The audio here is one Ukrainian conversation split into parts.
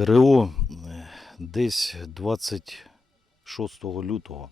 ТРО е, десь 26 лютого.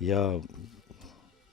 Я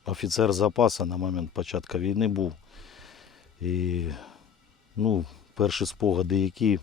офіцер запасу на момент початку війни був. І ну, перші спогади, які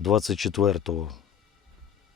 24-го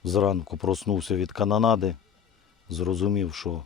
зранку проснувся від канонади, зрозумів, що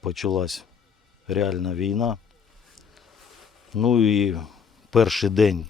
почалась реальна війна. Ну і перший день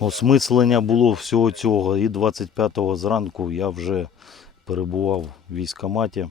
осмислення було всього цього. І 25-го зранку я вже перебував в військкоматі,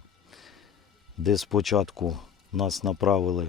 де спочатку нас направили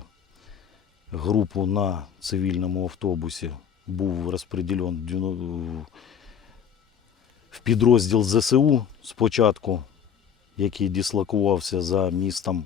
групу на цивільному автобусі. Був розподілен в підрозділ ЗСУ спочатку, який дислокувався за містом.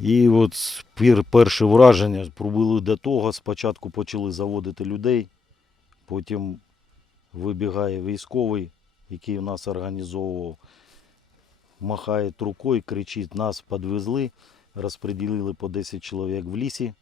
І от перше враження пробили до того. Спочатку почали заводити людей, потім вибігає військовий, який у нас організовував, махає рукою, кричить, нас підвезли, розподілили по 10 чоловік в лісі,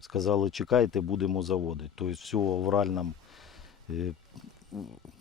сказали, чекайте, будемо заводити. Тобто все в авральному е,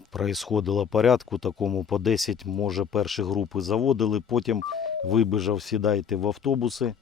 происходило порядку такому по 10, може, перші групи заводили, потім вибіжав, сідайте в автобуси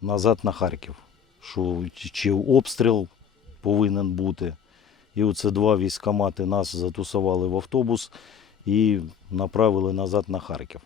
назад на Харків. Що чи- обстріл повинен бути. І оце два військомати нас затусували в автобус і направили назад на Харків.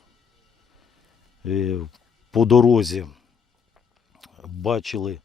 Е, По дорозі бачили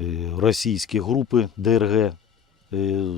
е, російські групи ДРГ. Е,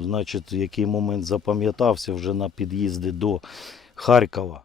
Значить, який момент запам'ятався вже на під'їзді до Харкова.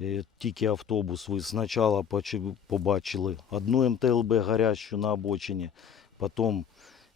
Е, Тільки автобус ви спочатку побачили одну МТЛБ гарячу на обочині, потім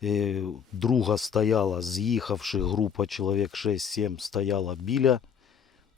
е, друга стояла, з'їхавши, група чоловік 6-7 стояла біля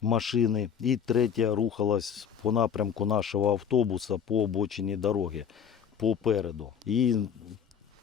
машини, і третя рухалась по напрямку нашого автобуса по обочині дороги попереду. І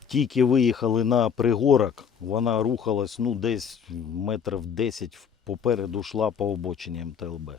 тільки виїхали на пригорок, вона рухалась ну, десь метрів 10 попереду йшла по обочині МТЛБ.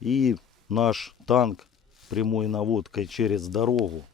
І наш танк прямой наводкой через дорогу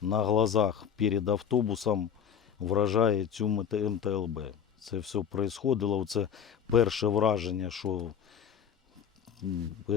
на глазах перед автобусом вражає цю МТЛБ. Це все происходило. Це перше враження, що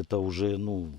це вже, ну,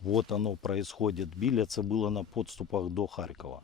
вот оно происходит. Біля це було на підступах до Харкова.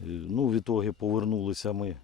Ну, в итоге повернулися ми,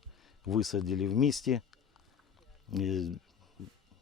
висадили в місті. Е,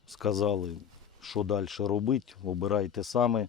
Сказали, що далі робити, обирайте саме.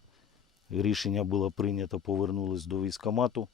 Рішення було прийнято, повернулись до військкомату.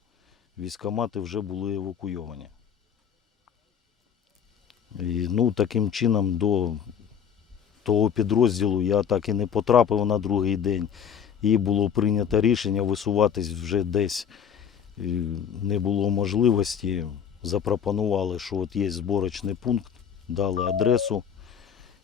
Військкомати вже були евакуйовані. І, ну, таким чином до того підрозділу я так і не потрапив на другий день. І було прийнято рішення висуватись вже десь не було можливості. Запропонували, що от є зборочний пункт, дали адресу.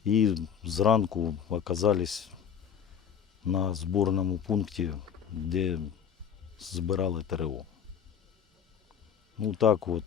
І зранку оказались на зборному пункті, де збирали ТРО. Ну так от,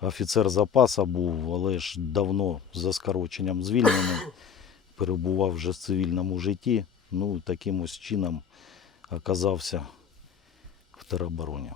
офіцер запасу був, але ж давно за скороченням звільнений, перебував вже в цивільному житті. Ну, таким ось чином оказався в теробороні.